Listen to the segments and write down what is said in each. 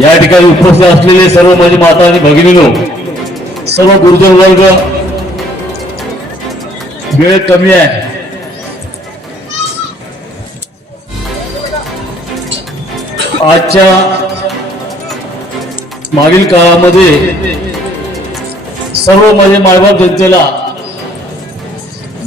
या ठिकाणी उपस्थित असलेले सर्व माझी माता आणि भगिनीनो सर्व गुरुजन वर्ग वेळ कमी आहे. आजच्या मागील काळामध्ये सर्व माझे मायबाप जनतेला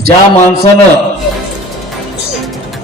ज्या माणसानं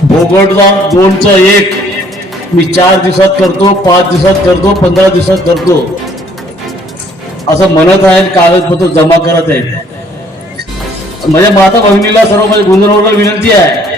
भोगटदार दोनचा एक मी चार दिवसात करतो पाच दिवसात करतो पंधरा दिवसात करतो. असं म्हणत आहे कागदपत्र जमा करत आहेत माझ्या माता बहिणीला सर्व माझ्या गुंजनवर विनंती आहे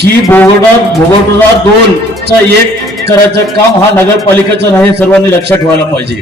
की भोगटार भोगटदार दोन चा एक करायचं काम हा नगरपालिकेचं नाही सर्वांनी लक्षात ठेवायला पाहिजे.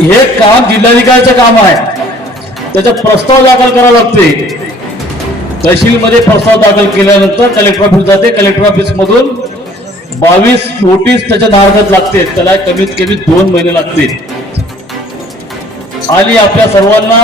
हे काम जिल्हाधिकाऱ्याचं काम आहे. त्याचा प्रस्ताव दाखल करावा लागते तहसीलमध्ये प्रस्ताव दाखल केल्यानंतर कलेक्टर ऑफिस जाते. कलेक्टर ऑफिस मधून बावीस नोटीस त्याच्या नार्गत लागते. त्याला कमीत कमी दोन महिने लागतील आणि आपल्या सर्वांना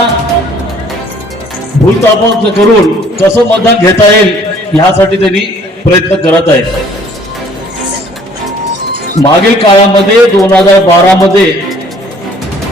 भूलतापा करून कसं मतदान घेता येईल ह्यासाठी त्यांनी प्रयत्न करत आहेत. मागील काळामध्ये दोन हजार बारा मध्ये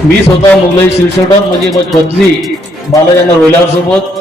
मी स्वतः मुघलाई शिरसोटात म्हणजे माझी पत्नी बालाजांना रोयलार सोबत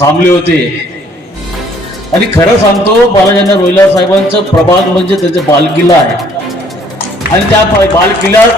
थांबले होते. आणि खरं सांगतो बालाजांना रोहिला साहेबांचं प्रभाग म्हणजे त्याचा बालकिल्ला आहे. आणि त्या बालकिल्ल्यात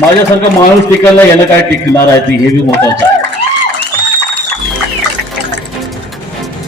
माझ्यासारखा माणूस टिकायला याला काय टिकणार आहे ती हे बी महत्वाचं आहे.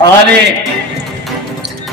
आणि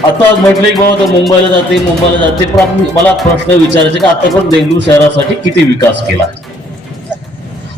आता म्हटलं की बाबा तर मुंबईला जाते मुंबईला जाते. पण आपण- मला प्रश्न विचारायचा की आतापर्यंत बेंगळूर शहरासाठी किती विकास केला?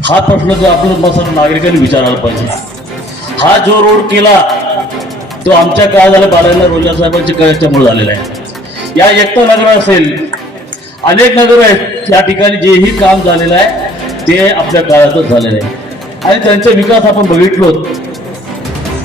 हा प्रश्न जो आपण नागरिकांनी विचारायला पाहिजे. हा जो रोड केला तो आमच्या काळ झाला बालाजीला रोजगार साहेबांच्या काळाच्यामुळे झालेला आहे. या एकता नगर असेल अनेक नगर आहेत त्या ठिकाणी जेही काम झालेलं आहे ते आपल्या काळातच झालेलं आहे. आणि त्यांचा विकास आपण बघितलो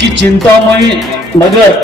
की चिंतामणी नगर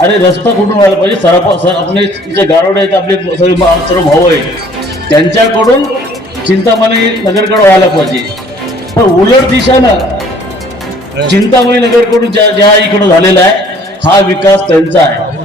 अरे रस्ता कुठून व्हायला पाहिजे? सरापा सर आपले जे गारोडे आहेत आपले सर्व सर्व भाऊ आहेत त्यांच्याकडून चिंतामणी नगरकडे व्हायला पाहिजे. पण उलट दिशानं चिंतामणी नगरकडून ज्या ज्या इकडं झालेला आहे हा विकास त्यांचा आहे.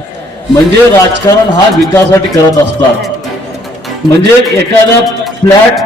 म्हणजे राजकारण हा विकासासाठी करत असतात. म्हणजे एखादा फ्लॅट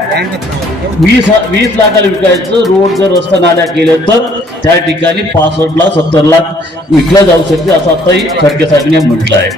वीस वीस लाखाला विकायचं रोड जर रस्ता नाल्या केले तर त्या ठिकाणी पासष्ट लाख सत्तर लाख विकला जाऊ शकते असं आताही खडके साहेबांनी म्हटलं आहे.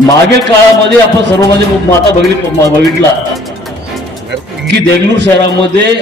मागील काळामध्ये आपण सर्व म्हणजे माता बघितली बघितला की देगलूर शहरामध्ये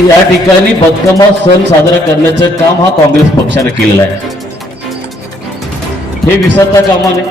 या ठिकाणी बदकमा सण साजरा करण्याचं काम हा काँग्रेस पक्षाने केलेला आहे. हे विसरता कामा नये.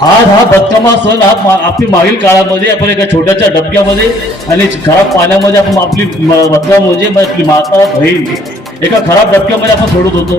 आज हा बदकमा सण हा आपली मागील काळामध्ये आपण एका छोट्याच्या डबक्यामध्ये आणि खराब पाण्यामध्ये आपण आपली बदका म्हणजे आपली माता बहीण एका खराब डबक्यामध्ये आपण सोडत होतो.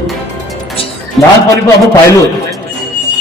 लहानपणी पण आपण पाहिलो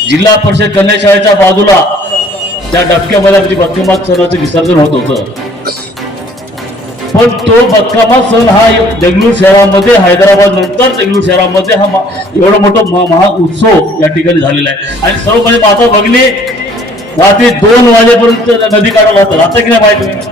जिल्हा परिषद कन्या शाळेच्या बाजूला त्या डबक्यामध्ये आमची बदकमा सणाचं विसर्जन होत होतं. पण तो बदकामा सण हा देगलूर शहरामध्ये हैदराबाद नंतर देगलूर शहरामध्ये हा एवढा मोठा महा महा उत्सव या ठिकाणी झालेला आहे. आणि सर्व म्हणजे माता भगिनी रात्री दोन वाजेपर्यंत नदी काठाला राहतात आता की नाही माहिती?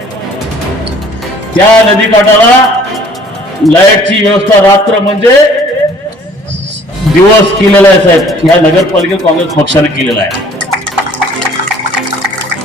त्या नदी काठाला लाईटची व्यवस्था रात्र म्हणजे दिवस केलेला आहे साहेब. या नगरपालिकेत काँग्रेस पक्षाने केलेला आहे.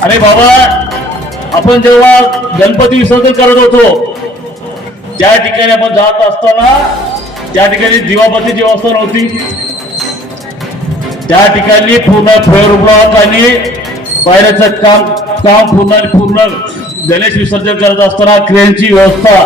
अरे बाबा आपण जेव्हा गणपती विसर्जन करत होतो त्या ठिकाणी आपण जात असताना त्या ठिकाणी दिवाबत्तीची व्यवस्था नव्हती त्या ठिकाणी पूर्ण फेरब्लॉक आणि पायऱ्याचं काम काम पूर्ण आणि पूर्ण गणेश विसर्जन करत असताना क्रेनची व्यवस्था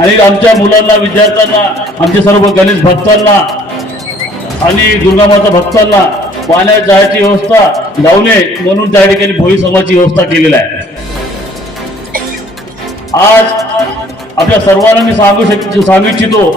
आणि आमच्या मुलांना विद्यार्थ्यांना आमच्या सर्व गणेश भक्तांना आणि दुर्गामाता भक्तांना पाण्यात जायची व्यवस्था लावणे म्हणून त्या ठिकाणी भोई समाजाची व्यवस्था केलेली आहे. आज आपल्या सर्वांना मी सांगू शक सांगू इच्छितो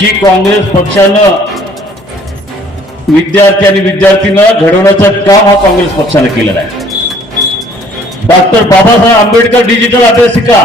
की काँग्रेस पक्षानं विद्यार्थी आणि विद्यार्थीनं घडवण्याचं काम हा काँग्रेस पक्षानं केलेलं आहे. डॉक्टर बाबासाहेब आंबेडकर डिजिटल अभ्यासिका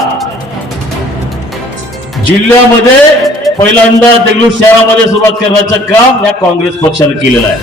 जिल्ह्यामध्ये पहिल्यांदा देगलूर शहरामध्ये सुरुवात करण्याचं काम या काँग्रेस पक्षाने केलेलं आहे.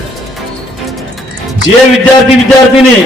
जे विद्यार्थी विद्यार्थिनी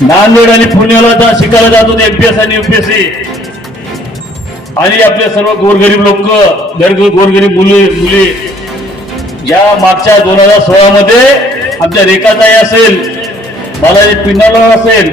नांदेड आणि पुण्याला शिकायला जात होते एमपीएस आणि युपीएससी आणि आपले सर्व गोरगरीब लोक गोरगरीब मुली मुली या मागच्या दोन हजार सोळा मध्ये आमच्या रेखाताई असेल बालाजी पिन्नाला असेल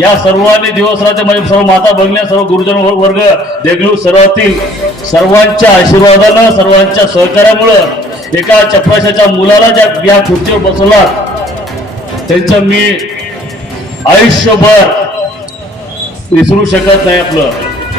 या सर्वांनी दिवस रात्र म्हणजे सर्व माता भगिन्या सर्व गुरुजन वर्ग देगलू सर्वातील सर्वांच्या आशीर्वादानं सर्वांच्या सहकार्यामुळं एका चपराशाच्या मुलाला ज्या या खुर्चीवर बसवला त्यांचं मी आयुष्यभर विसरू शकत नाही आपलं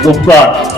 उपकार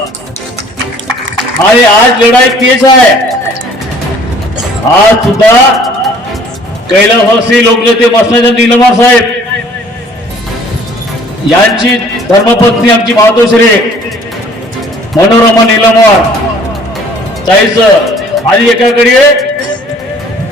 आणि आज लढाई तेच आहे. आज सुद्धा कैलासवासी लोकनेते बसण्याचे निलमार साहेब यांची धर्मपत्नी आमची मातोश्री मनोरमा निलमार ताईचं आणि एकाकडे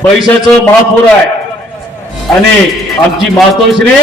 पैशाचं महापूर आहे. आणि आमची मातोश्री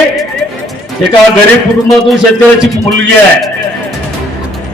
एका गरीब कुटुंबातून शेतकऱ्याची मुलगी आहे.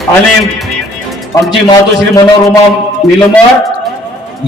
आणि आमची मातोश्री मनोरमा निलमार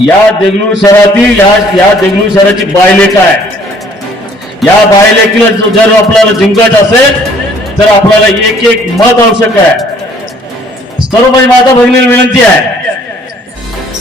या देगलूर शहरातील या या देगलूर शहराची बायलेख आहे. या बायलेखीला जर आपल्याला जिंकायचं असेल तर आपल्याला एक एक मत आवश्यक आहे. सर्व माझी माता भगिनीला विनंती आहे.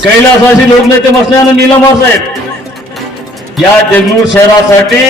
कैलासवासी लोकनेते बसल्यानं निलमार साहेब या देगलूर शहरासाठी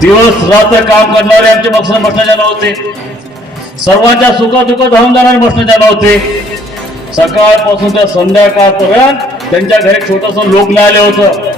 दिवस रात्र काम करणारे आमचे मकसद बसण्याच्या नव्हते सर्वांच्या सुखादुःख धावून जाणारे बसण्याच्या नव्हते सकाळपासून त्या संध्याकाळपर्यंत त्यांच्या घरी छोटस लोक न्यायालय होतं.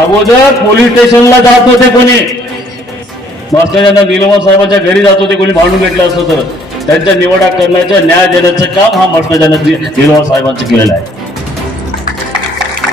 अगोदर पोलीस स्टेशनला जात होते कोणी. मास्टरांना निलमन साहेबांच्या घरी जात होते कोणी भांडून घेतलं असतं तर. त्यांच्या निवडा करण्याचं न्याय देण्याचं काम हा मास्टरांना निलवण साहेबांचं केलेलं आहे.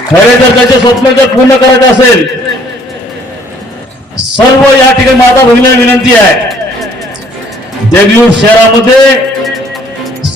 खरे जर त्याचे स्वप्न जर पूर्ण करायचं असेल सर्व या ठिकाणी माझा भगिनीला विनंती आहे. देगलूर शहरामध्ये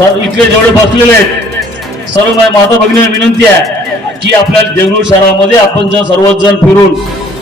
सर इथले जेवढे बसलेले आहेत सर्व माझ्या माता विनंती आहे की आपल्या देवरूर शहरामध्ये आपण जर सर्वजण फिरून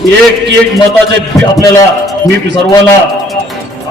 एक एक मताचे आपल्याला मी सर्वांना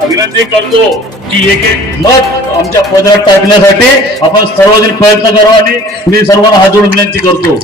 विनंती करतो की एक एक मत आमच्या पदरात टाकण्यासाठी आपण सर्वजण प्रयत्न करावा आणि मी सर्वांना हात जोडून विनंती करतो.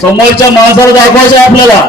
समोरच्या माणसाला दाखवायचं आहे आपल्याला.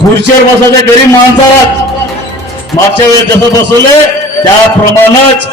खुर्चीवर बसायचं गरीब माणसालाच मागच्या वेळेस जसं बसवले त्याप्रमाणेच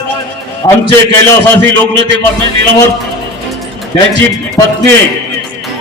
आमचे कैलासासी लोकनेते मागणे निलमत त्यांची पत्नी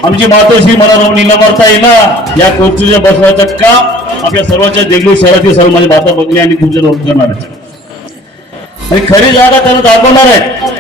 आमची मातोश्री मनोरम निलंबरता येईना या खुर्चीवर बसवायचं काम आपल्या सर्वांच्या देगलूर शहरातील सर्व माझ्या माता भगिनी आणि तुमच्या लोक करणार आहेत. आणि खरी जागा त्यांना दाखवणार आहेत.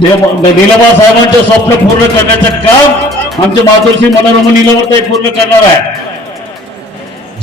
निलंबा साहेबांचे स्वप्न पूर्ण करण्याचं काम आमच्या मातोश्री मनोरमा निलमताई पूर्ण करणार आहे.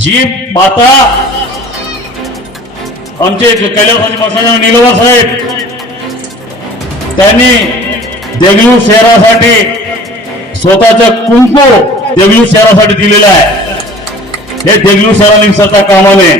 जी माता आमचे कैलासवाणी मसाला निलोबा साहेब त्यांनी देगलूर शहरासाठी स्वतःचं कुंकू देगलूर शहरासाठी दिलेलं आहे. हे देगलूर शहराने स्वतः कामाने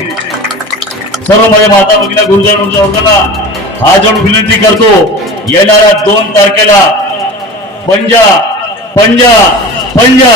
सर्व माझ्या माता भगिना गुरुजन वर्गांना हा जोडून विनंती करतो येणाऱ्या दोन तारखेला पंजा पंजा पंजा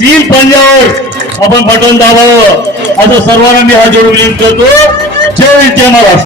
तीन पंजावर आपण बटन दाबावं. असं सर्वांना मी हा जोड विनंती करतो. जय हिंद, जय महाराष्ट्र